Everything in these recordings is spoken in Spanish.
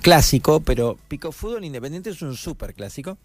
clásico, pero Pico Fútbol Independiente es un súper clásico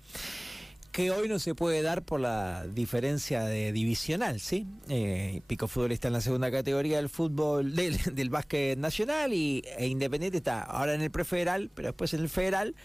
que hoy no se puede dar por la diferencia de divisional, ¿sí? Eh, Pico Fútbol está en la segunda categoría del fútbol, del, básquet nacional y e Independiente está ahora en el prefederal, pero después en el federal.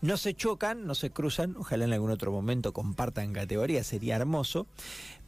No se chocan, no se cruzan, ojalá en algún otro momento compartan categoría, sería hermoso.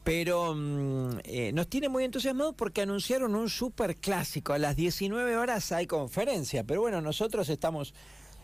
Pero mm, eh, nos tiene muy entusiasmados porque anunciaron un super clásico. A las 19 horas hay conferencia, pero bueno, nosotros estamos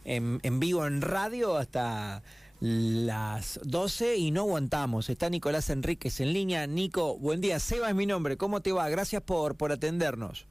en vivo en radio hasta las 12 y no aguantamos. Está Nicolás Enríquez en línea. Nico, buen día. Seba es mi nombre. ¿Cómo te va? Gracias por, por atendernos.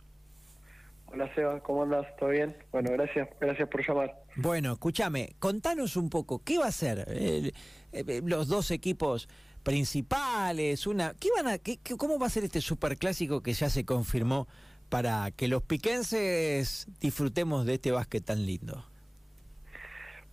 Hola Seba, ¿cómo andas? ¿Todo bien? Bueno, gracias, gracias por llamar. Bueno, escúchame, contanos un poco, ¿qué va a ser eh, eh, los dos equipos principales? Una, ¿qué van a, qué, qué- ¿Cómo va a ser este superclásico que ya se confirmó para que los piquenses disfrutemos de este básquet tan lindo?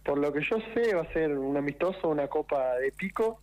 Por lo que yo sé, va a ser un amistoso, una copa de pico,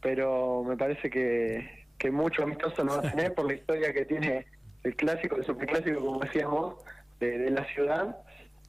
pero me parece que, que mucho amistoso no va a tener por la historia que tiene el clásico, el superclásico, como decías vos, de, de la ciudad.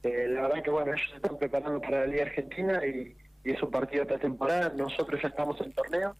Eh, la verdad que, bueno, ellos se están preparando para la Liga Argentina y, y es un partido de temporada. Nosotros ya estamos en torneo,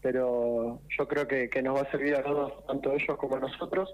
pero yo creo que, que nos va a servir a todos, tanto ellos como a nosotros.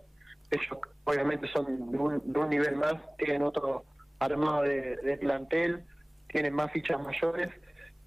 Ellos, obviamente, son de un, de un nivel más, tienen otro armado de, de plantel, tienen más fichas mayores.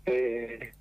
eh,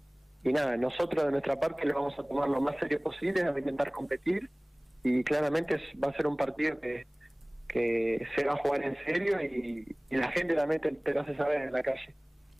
y nada, nosotros de nuestra parte lo vamos a tomar lo más serio posible, a intentar competir. Y claramente va a ser un partido que, que se va a jugar en serio y, y la gente también te, te lo hace saber en la calle.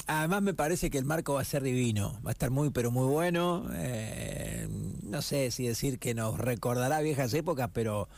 Además me parece que el marco va a ser divino, va a estar muy pero muy bueno. eh, no sé si decir que nos recordará viejas épocas, pero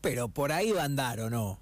pero por ahí va a andar o no.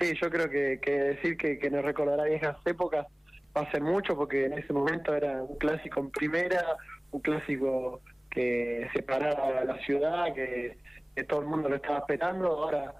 Sí, yo creo que, que decir que, que nos recordará viejas épocas va a ser mucho porque en ese momento era un clásico en primera, un clásico que separaba la ciudad, que, todo el mundo lo estaba esperando. Ahora,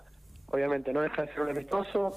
obviamente, no deja de ser un amistoso,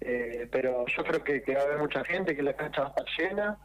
eh, pero yo creo que, va a haber mucha gente, que la cancha va a estar llena.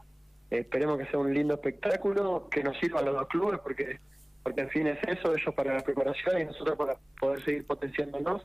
Esperemos que sea un lindo espectáculo, que nos sirva a los dos clubes, porque porque en fin es eso, ellos para la preparación y nosotros para poder seguir potenciándonos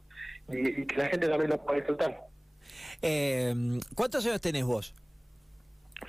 y, y que la gente también lo pueda disfrutar. Eh, ¿Cuántos años tenés vos?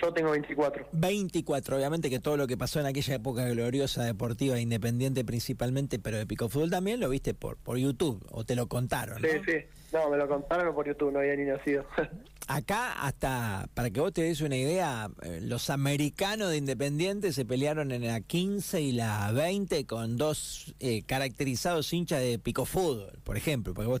Yo tengo 24. 24, obviamente que todo lo que pasó en aquella época gloriosa deportiva, independiente principalmente, pero de Pico Fútbol también lo viste por, por YouTube o te lo contaron. ¿no? Sí, sí. No, me lo contaron por YouTube, no había ni nacido. Acá hasta, para que vos te des una idea, eh, los americanos de Independiente se pelearon en la 15 y la 20 con dos eh, caracterizados hinchas de Pico Fútbol, por ejemplo, para que vos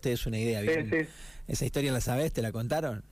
te des una idea. Sí, bien. sí. ¿Esa historia la sabés? ¿Te la contaron?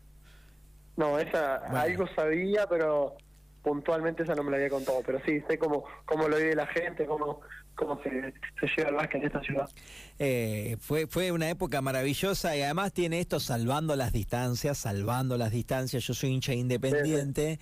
No, esa Bueno. algo sabía, pero puntualmente esa no me la había contado. Pero sí, sé cómo, cómo lo vive la gente, cómo, cómo se, se lleva el básquet en esta ciudad. Eh, fue, fue una época maravillosa y además tiene esto salvando las distancias, salvando las distancias. Yo soy hincha de independiente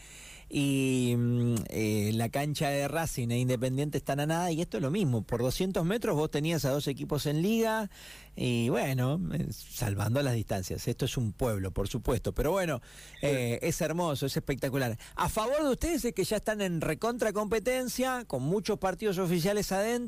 y mm, eh, la cancha de Racing e Independiente están a nada y esto es lo mismo. Por 200 metros vos tenías a dos equipos en liga y bueno, eh, salvando las distancias. Esto es un pueblo, por supuesto, pero bueno, eh, es hermoso, es espectacular. A favor de ustedes es que ya están en recontra competencia, con muchos partidos oficiales adentro,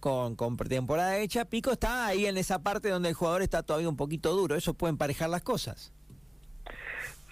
con, con pretemporada hecha. Pico está ahí en esa parte donde el jugador está todavía un poquito duro. Eso puede emparejar las cosas.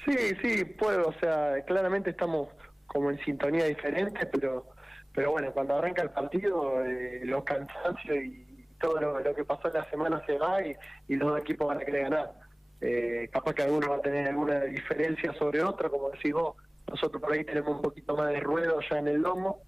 Sí, sí, puedo, o sea, claramente estamos como en sintonía diferente, pero pero bueno, cuando arranca el partido, eh, los cansancios y todo lo, que pasó en la semana se va y, y los dos equipos van a querer ganar. Eh, capaz que alguno va a tener alguna diferencia sobre otro, como decís vos, nosotros por ahí tenemos un poquito más de ruedo ya en el lomo,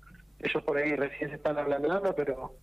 ellos por ahí recién se están ablandando, pero,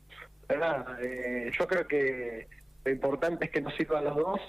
eh, yo creo que lo importante es que nos sirvan los dos,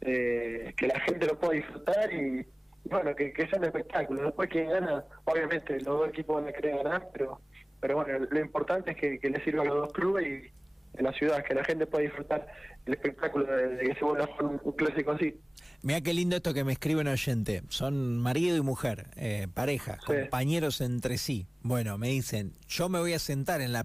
eh, que la gente lo pueda disfrutar y bueno, que, que sea un espectáculo. Después quien gana, obviamente los dos equipos van a querer ganar, pero pero bueno, lo importante es que, que le sirva a los dos clubes y en la ciudad, que la gente pueda disfrutar el espectáculo de, de que se vuelva un, un clásico así. Mira qué lindo esto que me escribe un oyente. Son marido y mujer, eh, pareja, Sí. compañeros entre sí. Bueno, me dicen, yo me voy a sentar en la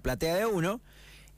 platea de uno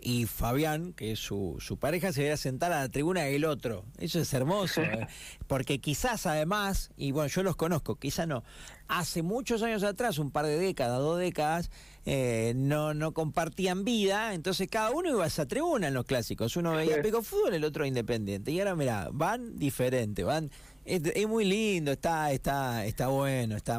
y Fabián, que es su, su pareja, se va a sentar a la tribuna del otro. Eso es hermoso, eh, porque quizás además, y bueno, yo los conozco, quizás no, hace muchos años atrás, un par de décadas, dos décadas, eh, no, no compartían vida, entonces cada uno iba a esa tribuna en los clásicos. Uno veía. Pico Fútbol, el otro Independiente. Y ahora, mira, van diferente, van Es, muy lindo, está, está, está bueno, está,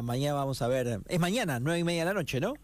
mañana vamos a ver, es mañana, nueve y media de la noche, ¿no?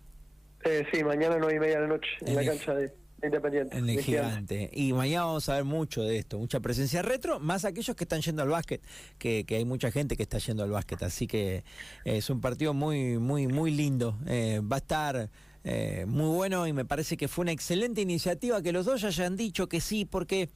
Eh, sí, mañana nueve y media de la noche, en, la cancha de, Independiente. En el gigante. Y mañana vamos a ver mucho de esto, mucha presencia retro, más aquellos que están yendo al básquet, que, que hay mucha gente que está yendo al básquet, así que eh, es un partido muy, muy, muy lindo. Eh, va a estar eh, muy bueno y me parece que fue una excelente iniciativa que los dos ya hayan dicho que sí, porque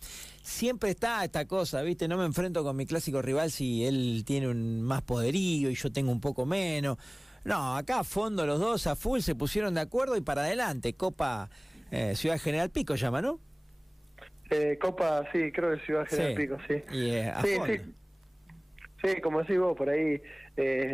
siempre está esta cosa, ¿viste? No me enfrento con mi clásico rival si él tiene un más poderío y yo tengo un poco menos. No, acá a fondo los dos a full se pusieron de acuerdo y para adelante. Copa eh, Ciudad General Pico llama, ¿no? Eh, Copa, sí, creo que Ciudad General Pico, sí. sí, sí. Sí, como decís vos, por ahí,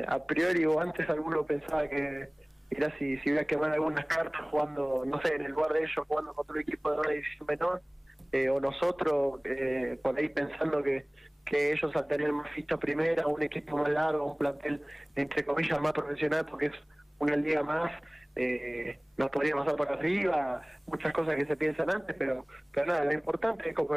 a priori o antes alguno pensaba que Mirá si, si hubiera quemado algunas cartas jugando, no sé, en el lugar de ellos, jugando contra un equipo de una división menor, eh, o nosotros eh, por ahí pensando que, que ellos al tener más fichas primera, un equipo más largo, un plantel entre comillas más profesional, porque es una liga más, eh, nos podría pasar para arriba, muchas cosas que se piensan antes, pero, pero nada, lo importante, como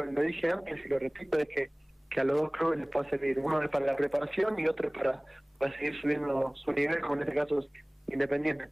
lo dije antes y lo repito, es que, que a los dos clubes les pueda servir. Uno es para la preparación y otro es para, para seguir subiendo su nivel, como en este caso Independiente.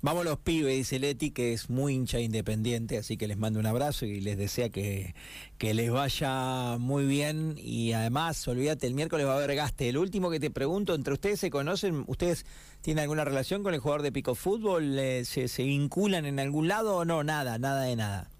Vamos los pibes, dice Leti, que es muy hincha independiente, así que les mando un abrazo y les desea que, que les vaya muy bien. Y además, olvídate, el miércoles va a haber gaste. El último que te pregunto, ¿entre ustedes se conocen? ¿Ustedes tienen alguna relación con el jugador de Pico Fútbol? ¿Se, se vinculan en algún lado o no? Nada, nada de nada.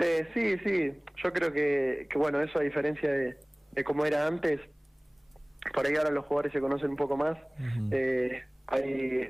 Eh, sí, sí, yo creo que, que bueno, eso a diferencia de, de cómo era antes, por ahí ahora los jugadores se conocen un poco más. eh, hay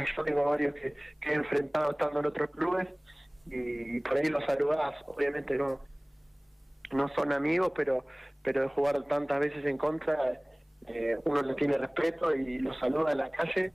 yo tengo varios que, he enfrentado estando en otros clubes. Y por ahí los saludás. Obviamente no no son amigos pero pero de jugar tantas veces en contra eh, uno le tiene respeto y los saluda en la calle.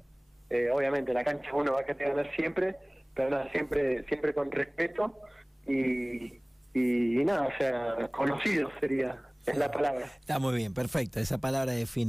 Eh, obviamente la cancha uno va a querer ganar siempre pero nada siempre siempre con respeto. Y, y, nada o sea conocido sería es la palabra. Está muy bien perfecto esa palabra define